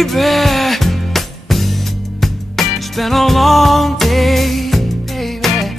Baby, it's been a long day, baby.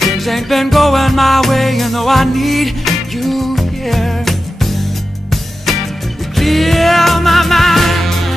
Things ain't been going my way, you know I need you here. You clear my mind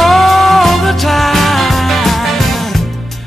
all the time,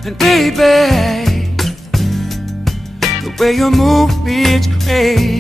and baby, the way you move me, it's crazy.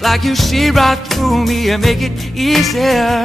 Like you see right through me and make it easier.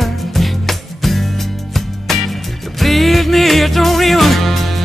To please me, you don't even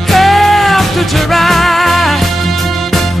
have to try.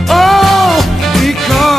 Oh, because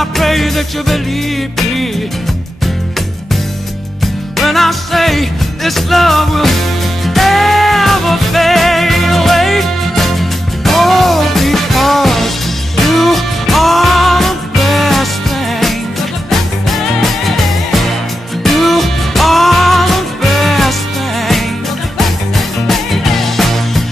I pray that you believe me. When I say this love will never fade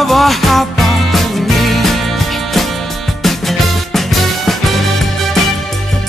ever happened to me.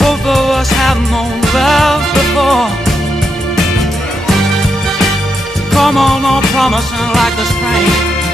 Both of us have known love before. Come on, on, promising like the spring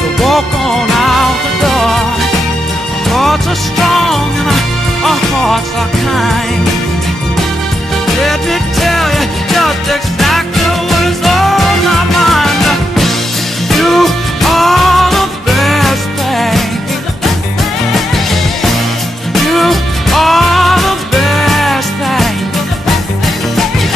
to walk on out the door. Our hearts are strong and our, our hearts are kind.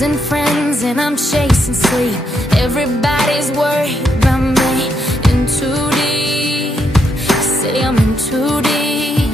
Losing friends and I'm chasing sleep. Everybody's worried about me. In too deep. Say I'm in too deep.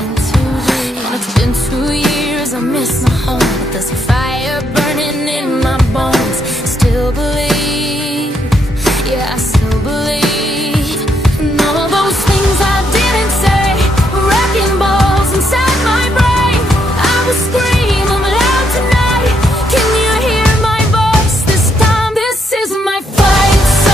And it's been two years, I miss my home. But there's a fire burning in my bones. Still believe.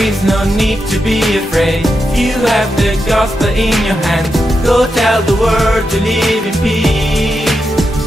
is no need to be afraid. You have the gospel in your hand. Go tell the world to live in peace.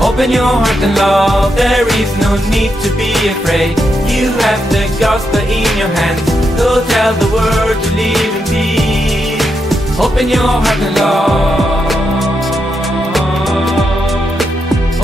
Open your heart and love. There is no need to be afraid. You have the gospel in your hand. Go tell the world to live in peace. Open your heart and love.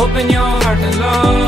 Open your heart and love.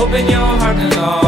Open your heart and love.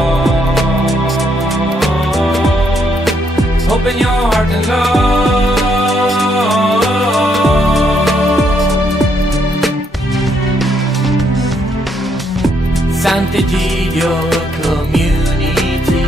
Open your heart and love. Sant'Egidio community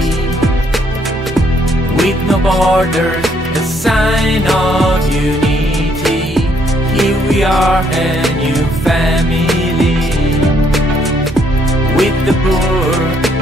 with no borders, the sign of unity. Here we are, a new family with the poor,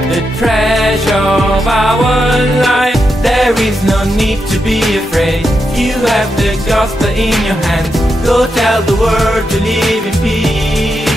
the treasure of our life. There is no need to be afraid. You have the gospel in your hands. Go tell the world to live in peace.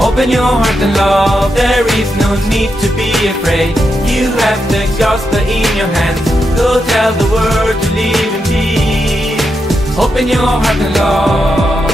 Open your heart and love. There is no need to be afraid. You have the gospel in your hands. Go tell the world to live in peace. Open your heart and love.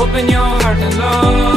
Open your heart and love.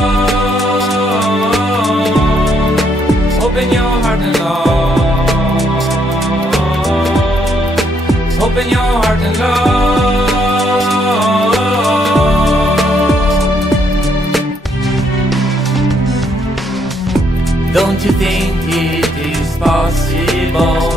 Open your heart and love. Open your heart and love. Don't you think it is possible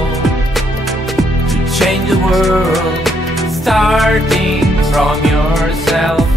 to change the world starting from yourself?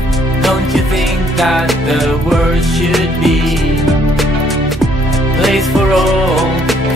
Don't you think that the world should be a place for all,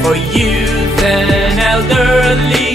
for youth and elderly?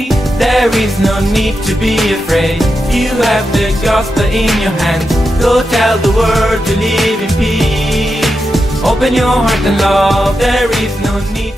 There is no need to be afraid. You have the gospel in your hands Go tell the world to live in peace. Open your heart and love. There is no need